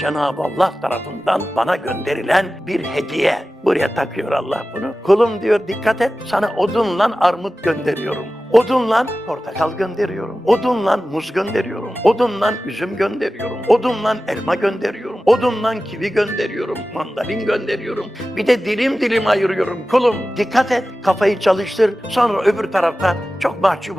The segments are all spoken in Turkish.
Cenab-ı Allah tarafından bana gönderilen bir hediye. Buraya takıyor Allah bunu. Kulum diyor dikkat et sana odunla armut gönderiyorum. Odunla portakal gönderiyorum. Odunla muz gönderiyorum. Odunla üzüm gönderiyorum. Odunla elma gönderiyorum. Odunla kivi gönderiyorum. Mandalin gönderiyorum. Bir de dilim dilim ayırıyorum. Kulum dikkat et kafayı çalıştır. Sonra öbür tarafta çok mahcup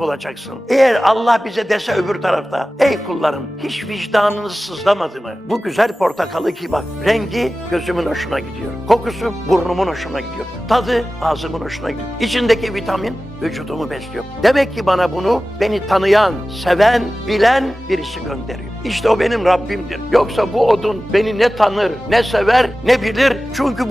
olacaksın. Eğer Allah bize dese öbür tarafta ey kullarım hiç vicdanınız sızlamadı mı? Bu güzel portakalı ki bak rengi gözümün hoşuna gidiyor. Kokusu burnumun hoşuna gidiyor. Tadı ağzımın hoşuna gidiyor. İçindeki vitamin vücudumu besliyor. Demek ki bana bunu beni tanıyan, seven, bilen birisi gönderiyor. İşte o benim Rabbimdir. Yoksa bu odun beni ne tanır, ne sever, ne bilir. Çünkü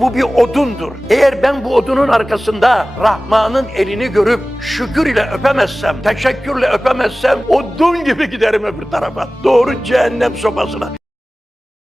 bu bir odundur. Eğer ben bu odunun arkasında Rahman'ın elini görüp şükür ile öpemezsem, teşekkürle öpemezsem odun gibi giderim öbür tarafa. Doğru cehennem sopasına.